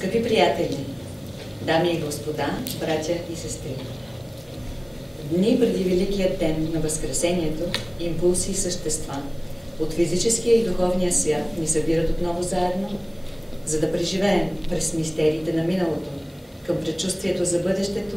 Скъпи приятели, дами и господа, братя и сестри! Дни преди Великият ден на Възкресението, импулси и същества от физическия и духовния свят ни събират отново заедно, за да преживеем през мистериите на миналото, към предчувствието за бъдещето,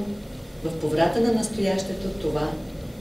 в поврата на настоящето това,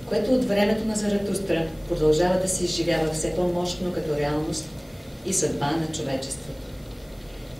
което от времето на Заратустра продължава да се изживява все по-мощно като реалност и съдба на човечеството.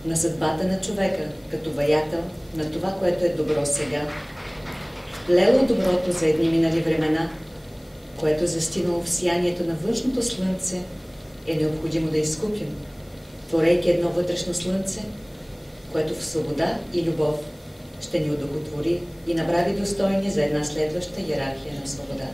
На съдбата на човека, като ваятел на това, което е добро сега, лело доброто за едни минали времена, което е застинало в сиянието на външното слънце, е необходимо да изкупим, творейки едно вътрешно слънце, което в свобода и любов ще ни удовлетвори и направи достойни за една следваща иерархия на свобода.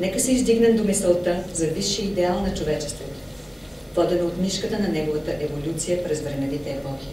Нека се издигнем до мисълта за висшия идеал на човечеството, водено от мишката на неговата еволюция през времевите епохи.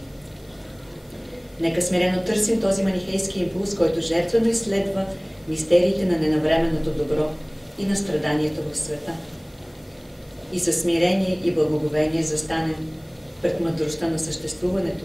Нека смирено търсим този манихейски импулс, който жертвено изследва мистериите на ненавременното добро и на страданието в света. И със смирение и благоговение застанем пред мъдростта на съществуването,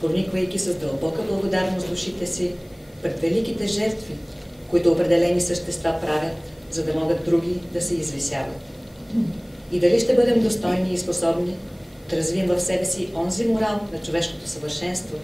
прониквайки с дълбока благодарност душите си пред великите жертви, които определени същества правят, за да могат други да се извисяват. И дали ще бъдем достойни и способни да развием в себе си онзи морал на човешкото съвършенство,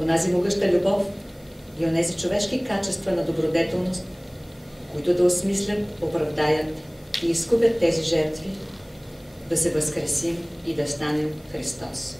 онази могъща любов и онези човешки качества на добродетелност, които да осмислят, оправдаят и изкупят тези жертви, да се възкресим и да станем Христос.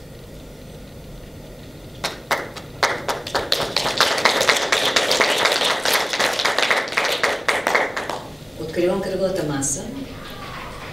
Откривам кръглата маса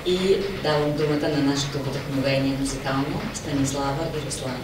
и давам думата на нашето вдъхновение музикално Станислава и Руслана.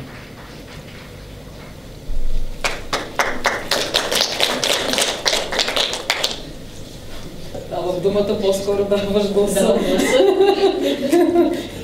Давам думата, по-скоро даваш гласа. Да, гласа.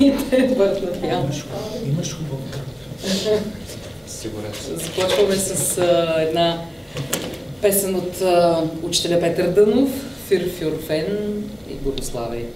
и те върнат Имаш, имаш хубав Сигурен Започваме с а, една песен от а, учителя Петър Дънов, Фир Фюрфен и Благославей.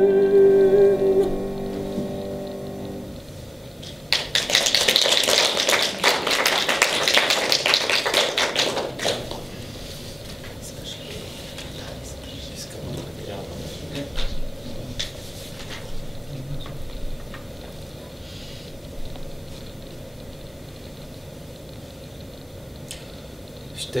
Ще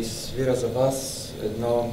изсвира за вас едно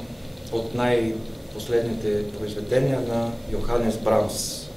от най-последните произведения на Йоханес Брамс.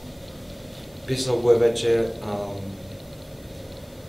Писал го е вече, а,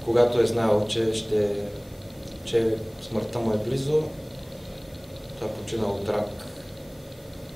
когато е знаел, че, ще, че смъртта му е близо. Той е починал от рак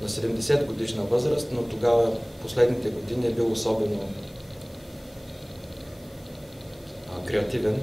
на 70 годишна възраст, но тогава последните години е бил особено а, креативен,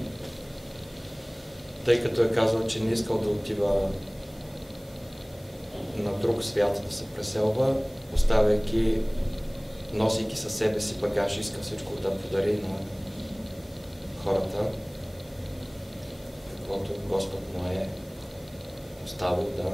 тъй като е казал, че не искал да отива на друг свят да се преселва, оставяйки, носейки със себе си багаж, иска всичко да подари на хората, каквото Господ му е оставил да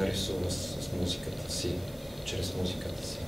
нарисува с музиката си, чрез музиката си.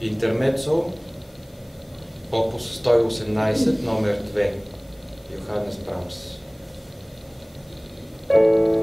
Интермецо, опус 118, номер 2, Йоханес Брамс. тази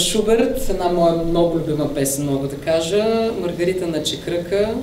на Шуберт, една моя много любима песен, мога да кажа. Маргарита на Чекръка,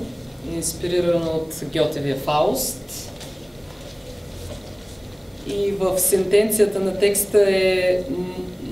инспирирана от Гьотевия Фауст. И в сентенцията на текста е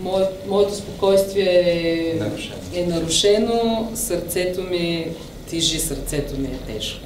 мое, моето спокойствие е Нарушено. е нарушено, сърцето ми тижи, сърцето ми е тежко.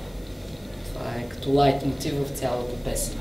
Това е като лайт мотив в цялата песен.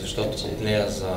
Защото от нея за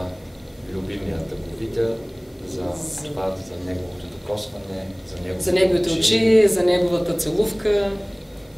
любимия тъговител, за За- това, за неговото докосване, за неговите, За неговите очи, за неговата целувка,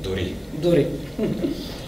Дори. дори.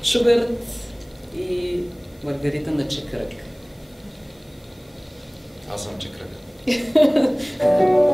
Шуберт и Маргарита на Чекрък. Аз съм чекрък.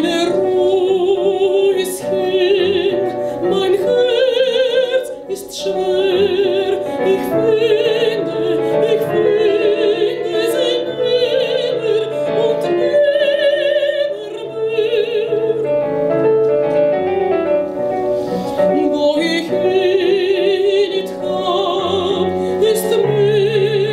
Thank